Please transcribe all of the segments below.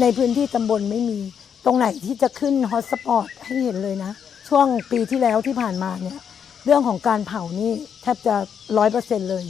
ในพื้นที่ตำบลไม่มี ตรงไหนที่จะขึ้นฮอตสปอตให้เห็นเลยนะ ช่วงปีที่แล้วที่ผ่านมาเนี่ย เรื่องของการเผานี่แทบจะร้อยเปอร์เซ็นต์เลย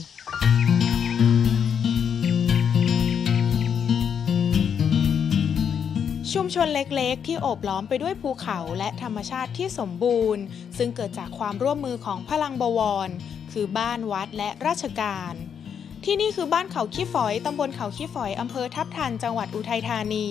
ชุมชนเล็กๆ ที่โอบล้อมไปด้วยภูเขาและธรรมชาติที่สมบูรณ์ ซึ่งเกิดจากความร่วมมือของพลังบวร คือบ้านวัดและราชการ ที่นี่คือบ้านเขาขี้ฝอย ตำบลเขาขี้ฝอย อำเภอทับทัน จังหวัดอุทัยธานี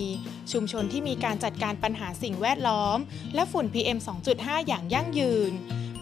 ชุมชนที่มีการจัดการปัญหาสิ่งแวดล้อม และฝุ่น PM 2.5 อย่างยั่งยืน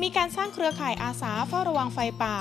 มีการสร้างเครือข่ายอาสาเฝ้าระวังไฟป่า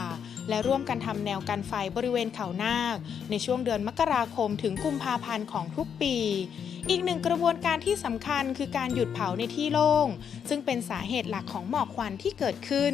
และร่วมกันทำแนวกันไฟบริเวณเขานาค ในช่วงเดือนมกราคมถึงกุมภาพันธ์ของทุกปี อีกหนึ่งกระบวนการที่สำคัญคือการหยุดเผาในที่โล่ง ซึ่งเป็นสาเหตุหลักของหมอกควันที่เกิดขึ้น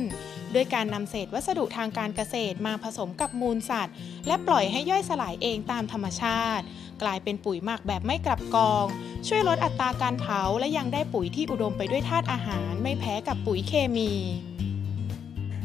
ด้วยการนำเศษวัสดุทางการเกษตรมาผสมกับมูลสัตว์ และปล่อยให้ย่อยสลายเองตามธรรมชาติ กลายเป็นปุ๋ยหมักแบบไม่กลับกอง ช่วยลดอัตราการเผาและยังได้ปุ๋ยที่อุดมไปด้วยธาตุอาหาร ไม่แพ้กับปุ๋ยเคมี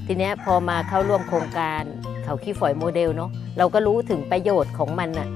ทีเนี้ยพอมาเข้าร่วมโครงการเขาขี้ฝอยโมเดลเนาะเราก็รู้ถึงประโยชน์ของมันน่ะ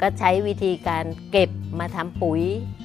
ก็ใช้วิธีการเก็บมาทำปุ๋ย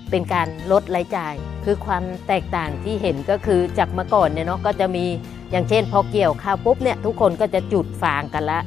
เป็นการลดรายจ่าย คือความแตกต่างที่เห็นก็คือจากเมื่อก่อนเนี่ยเนาะก็จะมีอย่างเช่น พอเกี่ยวข้าวปุ๊บเนี่ยทุกคนก็จะจุดฟางกันละ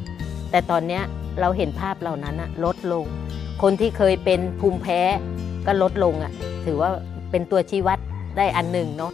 แต่ตอนเนี้ยเราเห็นภาพเหล่านั้นอะลดลง คนที่เคยเป็นภูมิแพ้ก็ลดลงอะถือว่าเป็นตัวชี้วัดได้อันหนึ่งเนาะ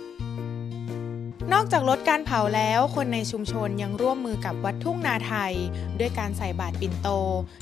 นอกจากลดการเผาแล้ว คนในชุมชนยังร่วมมือกับวัดทุ่งนาไทย ด้วยการใส่บาตรปิ่นโต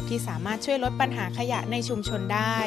ที่สามารถช่วยลดปัญหาขยะในชุมชนได้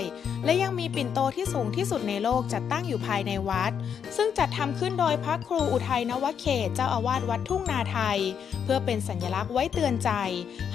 และยังมีปิ่นโตที่สูงที่สุดในโลกจัดตั้งอยู่ภายในวัด ซึ่งจัดทำขึ้นโดยพระครูอุทัยนวเขตเจ้าอาวาสวัดทุ่งนาไทย เพื่อเป็นสัญลักษณ์ไว้เตือนใจ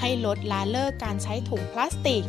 ให้ลดละเลิกการใช้ถุงพลาสติก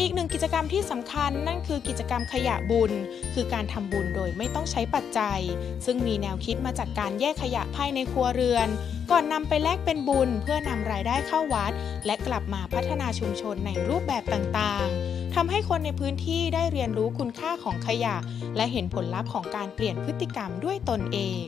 อีกหนึ่งกิจกรรมที่สำคัญนั่นคือกิจกรรมขยะบุญ คือการทำบุญโดยไม่ต้องใช้ปัจจัย ซึ่งมีแนวคิดมาจากการแยกขยะภายในครัวเรือน ก่อนนำไปแลกเป็นบุญ เพื่อนำรายได้เข้าวัด และกลับมาพัฒนาชุมชนในรูปแบบต่างๆทำให้คนในพื้นที่ได้เรียนรู้คุณค่าของขยะ และเห็นผลลัพธ์ของการเปลี่ยนพฤติกรรมด้วยตนเอง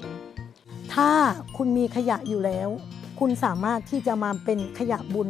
ถ้าคุณมีขยะอยู่แล้ว คุณสามารถที่จะมาเป็นขยะบุญ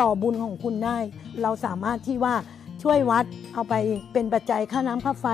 ต่อบุญของคุณได้ เราสามารถที่ว่าช่วยวัดเอาไปเป็นปัจจัยค่าน้ำค่าไฟ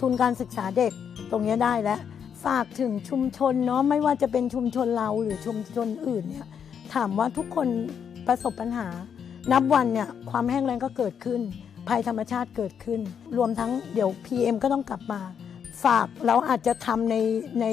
ทุนการศึกษาเด็กตรงนี้ได้แล้วฝากถึงชุมชนเนาะไม่ว่าจะเป็นชุมชนเราหรือชุมชนอื่นเนี่ยถามว่าทุกคนประสบปัญหา นับวันเนี่ยความแห้งแล้งก็เกิดขึ้น ภัยธรรมชาติเกิดขึ้น รวมทั้งเดี๋ยว PM ก็ต้องกลับมา ฝากเราอาจจะทำในใน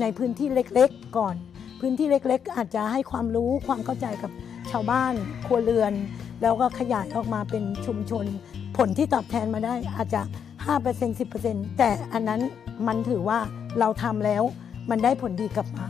ในพื้นที่เล็กๆก่อน พื้นที่เล็กๆ อาจจะให้ความรู้ความเข้าใจกับ ชาวบ้านครัวเรือน แล้วก็ขยายออกมาเป็นชุมชน ผลที่ตอบแทนมาได้อาจจะ 5% 10%แต่อันนั้นมันถือว่าเราทำแล้วมันได้ผลดีกลับมา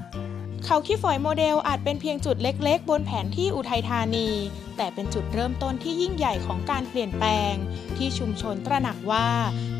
เขาขี้ฝอยโมเดลอาจเป็นเพียงจุดเล็กๆ บนแผนที่อุทัยธานี แต่เป็นจุดเริ่มต้นที่ยิ่งใหญ่ของการเปลี่ยนแปลง ที่ชุมชนตระหนักว่า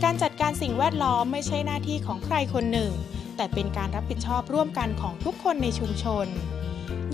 การจัดการสิ่งแวดล้อมไม่ใช่หน้าที่ของใครคนหนึ่ง แต่เป็นการรับผิดชอบร่วมกันของทุกคนในชุมชน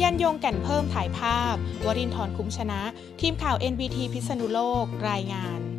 ยันยงแก่นเพิ่มถ่ายภาพ วรินทร์คุ้มชนะ ทีมข่าว NBT พิษณุโลก รายงาน